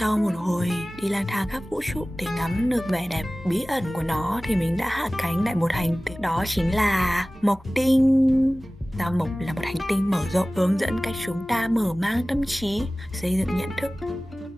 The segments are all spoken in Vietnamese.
Sau một hồi đi lang thang khắp vũ trụ để ngắm được vẻ đẹp bí ẩn của nó thì mình đã hạ cánh tại một hành tinh đó chính là Mộc Tinh. Sao Mộc là một hành tinh mở rộng hướng dẫn cách chúng ta mở mang tâm trí, xây dựng nhận thức.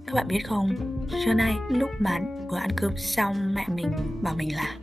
Các bạn biết không, trưa nay lúc mà vừa ăn cơm xong mẹ mình bảo mình là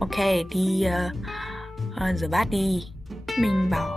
Ok, đi uh, uh, rửa bát đi Mình bảo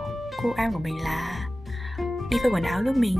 cô em của mình là đi phơi quần áo giúp mình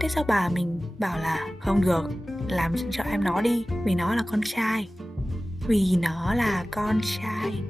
thế sao bà mình bảo là, không được, làm cho em nó đi, vì nó là con trai. Vì nó là con trai.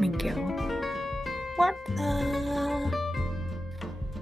Mình kiểu, what the...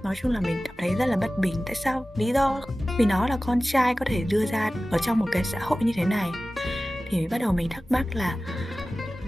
nói chung là mình cảm thấy rất là bất bình. Tại sao? Lý do vì nó là con trai có thể đưa ra ở trong một cái xã hội như thế này. Thì bắt đầu mình thắc mắc là,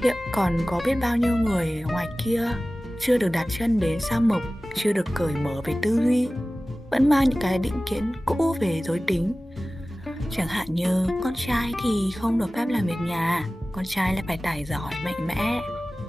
liệu còn có biết bao nhiêu người ngoài kia chưa được đặt chân đến sa mộc, chưa được cởi mở về tư duy? Vẫn mang những cái định kiến cũ về giới tính. Chẳng hạn như con trai thì không được phép làm việc nhà con trai lại phải tài giỏi mạnh mẽ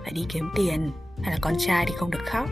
phải đi kiếm tiền hay là con trai thì không được khóc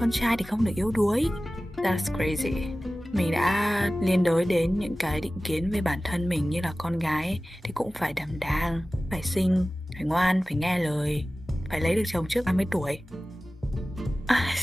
con trai thì không được yếu đuối. That's crazy. Mình đã liên đới đến những cái định kiến về bản thân mình như là con gái thì cũng phải đảm đang phải xinh phải ngoan phải nghe lời phải lấy được chồng trước 30 tuổi. À,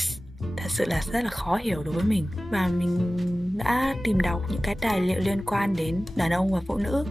sự là rất là khó hiểu đối với mình. Và mình đã tìm đọc những cái tài liệu liên quan đến đàn ông và phụ nữ.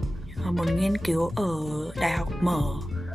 Một nghiên cứu ở Đại học Mở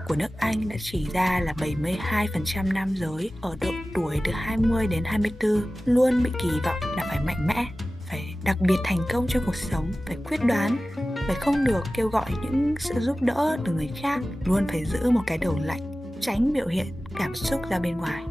của nước Anh đã chỉ ra là 72% nam giới ở độ tuổi từ 20 đến 24 luôn bị kỳ vọng là phải mạnh mẽ, phải đặc biệt thành công trong cuộc sống, phải quyết đoán, phải không được kêu gọi những sự giúp đỡ từ người khác, luôn phải giữ một cái đầu lạnh, tránh biểu hiện cảm xúc ra bên ngoài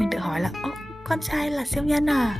mình tự hỏi là Ô, con trai là siêu nhân à?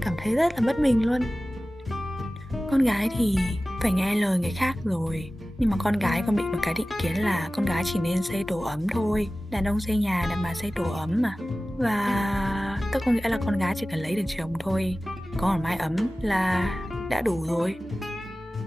Cảm thấy rất là bất bình luôn. Con gái thì phải nghe lời người khác rồi nhưng mà con gái còn bị một cái định kiến là con gái chỉ nên xây tổ ấm thôi đàn ông xây nhà đàn bà xây tổ ấm mà. Và tôi có nghĩa là con gái chỉ cần lấy được chồng thôi có một mái ấm là đã đủ rồi.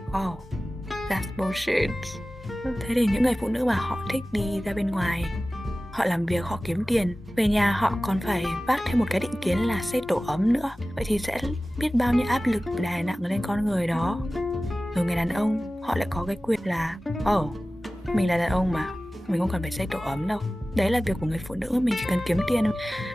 Oh that's bullshit. Thế thì những người phụ nữ mà họ thích đi ra bên ngoài họ làm việc họ kiếm tiền. Về nhà họ còn phải vác thêm một cái định kiến là xây tổ ấm nữa. Vậy thì sẽ biết bao nhiêu áp lực đè nặng lên con người đó. Rồi người đàn ông họ lại có cái quyền là ồ oh, mình là đàn ông mà mình không cần phải xây tổ ấm đâu. Đấy là việc của người phụ nữ mình chỉ cần kiếm tiền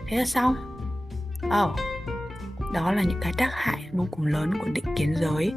thế là xong. Ồ oh, đó là những cái tác hại vô cùng lớn của định kiến giới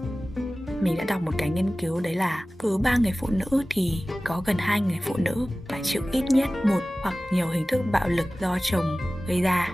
mình đã đọc một cái nghiên cứu đấy là cứ ba người phụ nữ thì có gần hai người phụ nữ phải chịu ít nhất một hoặc nhiều hình thức bạo lực do chồng gây ra.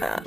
Ờ,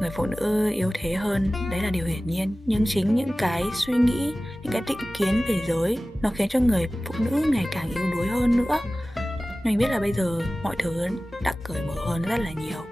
người phụ nữ yếu thế hơn đấy là điều hiển nhiên. Nhưng chính những cái suy nghĩ những cái định kiến về giới nó khiến cho người phụ nữ ngày càng yếu đuối hơn nữa. Mình biết là bây giờ mọi thứ đã cởi mở hơn rất là nhiều.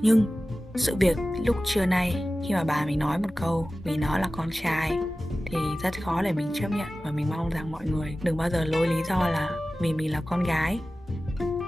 Nhưng sự việc lúc trưa nay, khi mà bà mình nói một câu vì nó là con trai, thì rất khó để mình chấp nhận và mình mong rằng mọi người đừng bao giờ lôi lý do là vì mình là con gái.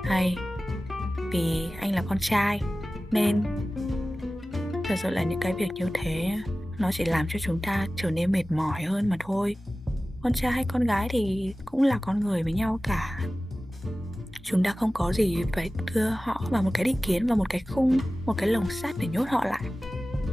Hay, vì anh là con trai, nên thật sự là những cái việc như thế, nó chỉ làm cho chúng ta trở nên mệt mỏi hơn mà thôi. Con trai hay con gái thì cũng là con người với nhau cả chúng ta không có gì phải đưa họ vào một cái định kiến và một cái khung, một cái lồng sắt để nhốt họ lại.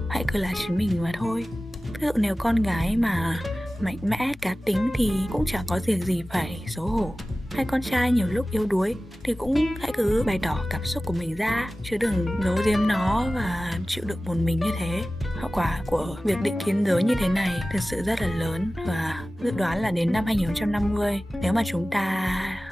Hãy cứ là chính mình mà thôi. Ví dụ nếu con gái mà mạnh mẽ, cá tính thì cũng chẳng có việc gì phải xấu hổ. Hay con trai nhiều lúc yếu đuối thì cũng hãy cứ bày tỏ cảm xúc của mình ra, chứ đừng giấu giếm nó và chịu đựng một mình như thế. Hậu quả của việc định kiến giới như thế này thực sự rất là lớn và dự đoán là đến năm 2050 nếu mà chúng ta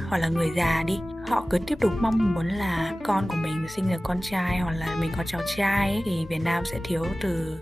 hoặc là người già đi họ cứ tiếp tục mong muốn là con của mình sinh được con trai hoặc là mình có cháu trai ấy, thì Việt Nam sẽ thiếu từ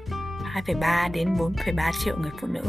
2,3 đến 4,3 triệu người phụ nữ.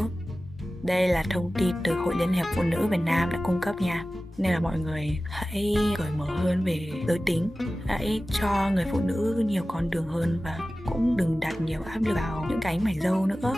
Đây là thông tin từ Hội Liên hiệp Phụ nữ Việt Nam đã cung cấp nha. Nên là mọi người hãy cởi mở hơn về giới tính hãy cho người phụ nữ nhiều con đường hơn và cũng đừng đặt nhiều áp lực vào những cái mảnh dâu nữa.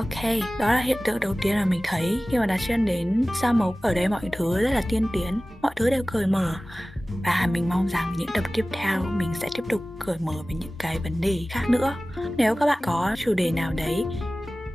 Ok, đó là hiện tượng đầu tiên mà mình thấy khi mà đặt chân đến Sa Mộc. Ở đây mọi thứ rất là tiên tiến, mọi thứ đều cởi mở. Và mình mong rằng những tập tiếp theo mình sẽ tiếp tục cởi mở về những cái vấn đề khác nữa. Nếu các bạn có chủ đề nào đấy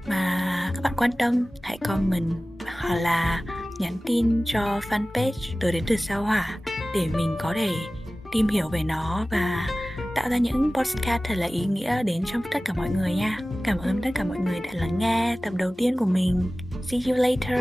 mà các bạn quan tâm hãy comment hoặc là nhắn tin cho fanpage tới đến từ sao hỏa để mình có thể tìm hiểu về nó và tạo ra những podcast thật là ý nghĩa đến trong tất cả mọi người nha. Cảm ơn tất cả mọi người đã lắng nghe tập đầu tiên của mình. See you later.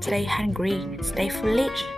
Stay hungry, stay foolish.